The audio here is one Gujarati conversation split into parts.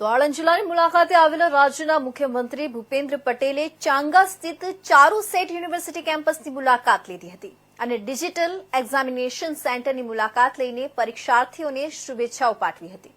તો આણંદ જિલ્લાની મુલાકાતે આવેલા રાજ્યના મુખ્યમંત્રી ભૂપેન્દ્ર પટેલે ચાંગા સ્થિત ચારુસેટ યુનિવર્સિટી કેમ્પસની મુલાકાત લીધી હતી અને ડિજિટલ એક્ઝામિનેશન સેન્ટરની મુલાકાત લઈને પરીક્ષાર્થીઓને શુભેચ્છાઓ પાઠવી હતી.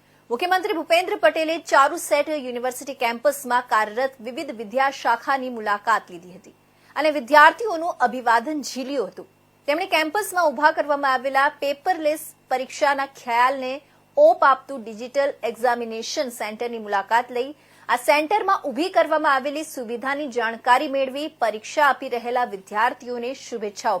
મુખ્યમંત્રી ભૂપેન્દ્ર પટેલે ચારુ સેટ યુનિવર્સિટી કેમ્પસમાં કાર્યરત વિવિધ વિદ્યા શાખાની મુલાકાત લીધી હતી અને વિદ્યાર્થીઓનું અભિવાદન ઝીલ્યું હતું. તેમણે કેમ્પસમાં ઊભા કરવામાં આવેલા પેપરલેસ પરીક્ષાના ખ્યાલને ઓપ આપતું ડિજિટલ એક્ઝામિનેશન સેન્ટરની મુલાકાત લઈ આ સેન્ટરમાં ઊભી કરવામાં આવેલી સુવિધાની જાણકારી મેળવી પરીક્ષા આપી રહેલા વિદ્યાર્થીઓને શુભેચ્છાઓ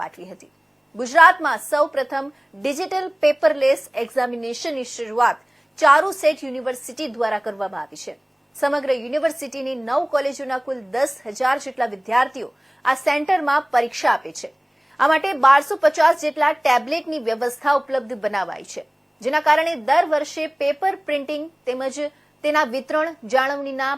પાઠવી હતી. ગુજરાતમાં સૌપ્રથમ ડિજિટલ પેપરલેસ એક્ઝામિનેશનની શરૂઆત ચારુ સેટ યુનિવર્સિટી દ્વારા કરવામાં આવી છે. સમગ્ર યુનિવર્સિટીની નવ કોલેજોના કુલ દસ હજાર જેટલા વિદ્યાર્થીઓ આ સેન્ટરમાં પરીક્ષા આપે છે. આ માટે બારસો પચાસ જેટલા ટેબ્લેટની વ્યવસ્થા ઉપલબ્ધ બનાવાઈ છે. જેના કારણે દર વર્ષે પેપર પ્રિન્ટિંગ તેમજ તેના વિતરણ જાળવણીના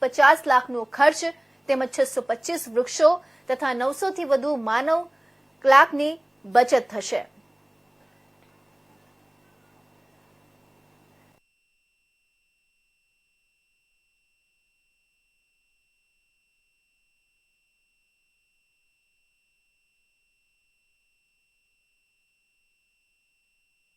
પચાસ લાખનો ખર્ચ તેમજ છસો વૃક્ષો તથા નવસોથી વધુ માનવ કલાકની બચત થશે.